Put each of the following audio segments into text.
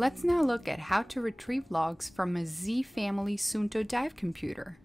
Let's now look at how to retrieve logs from a Z family Suunto dive computer.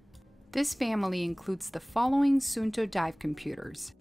This family includes the following Suunto dive computers.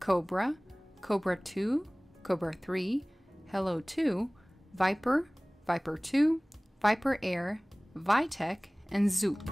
Cobra, Cobra 2, Cobra 3, Hello 2, Vyper, Vyper 2, Vyper Air, Vytec, and Zoop.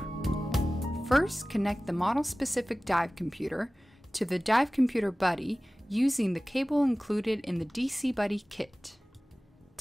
First, connect the model-specific dive computer to the Dive Computer Buddy using the cable included in the DC Buddy kit.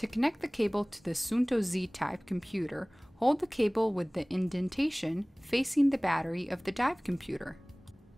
To connect the cable to the Suunto Z-type computer, hold the cable with the indentation facing the battery of the dive computer.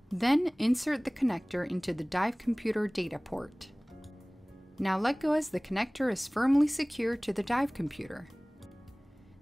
Then insert the connector into the dive computer data port. Now let go as the connector is firmly secured to the dive computer.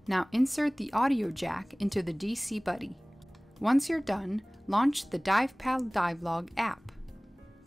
Now insert the audio jack into the DC Buddy. Once you're done, launch the DivePal Divelog app.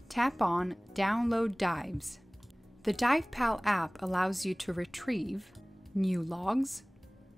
Tap on Download Dives. The DivePal app allows you to retrieve new logs,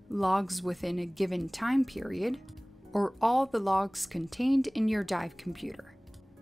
logs within a given time period, or all the logs contained in your dive computer.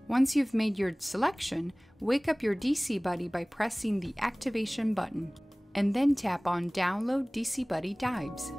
Once you've made your selection, wake up your DC Buddy by pressing the activation button, and then tap on Download DC Buddy Dives.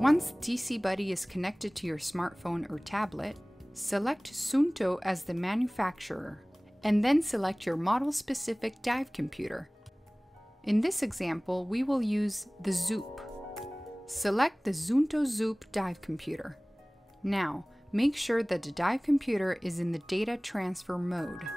Once DC Buddy is connected to your smartphone or tablet, select Suunto as the manufacturer, and then select your model-specific dive computer. In this example, we will use the Zoop. Select the Suunto Zoop dive computer. Now, make sure that the dive computer is in the data transfer mode.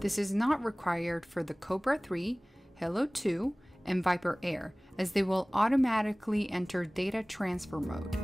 This is not required for the Cobra 3, HelO2, and Vyper Air, as they will automatically enter data transfer mode.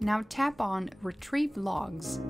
Now tap on Retrieve Logs.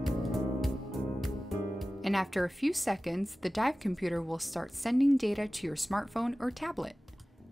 And after a few seconds, the dive computer will start sending data to your smartphone or tablet.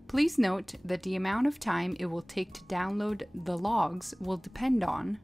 Please note that the amount of time it will take to download the logs will depend on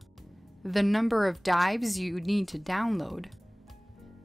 the number of dives you need to download,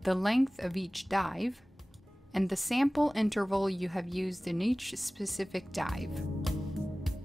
the length of each dive, and the sample interval you have used in each specific dive.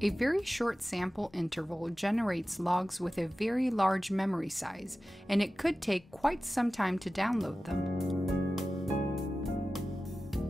A very short sample interval generates logs with a very large memory size, and it could take quite some time to download them.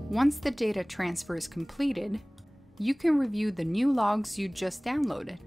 Once the data transfer is completed, you can review the new logs you just downloaded.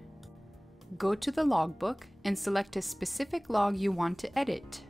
Go to the logbook and select a specific log you want to edit.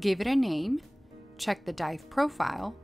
Give it a name, check the dive profile,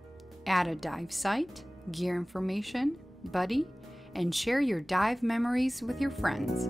add a dive site, gear information, buddy, and share your dive memories with your friends.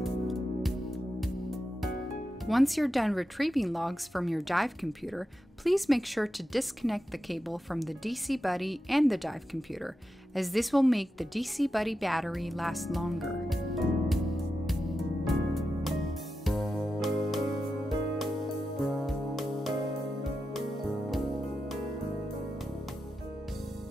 Once you're done retrieving logs from your dive computer, please make sure to disconnect the cable from the DC Buddy and the dive computer, as this will make the DC Buddy battery last longer.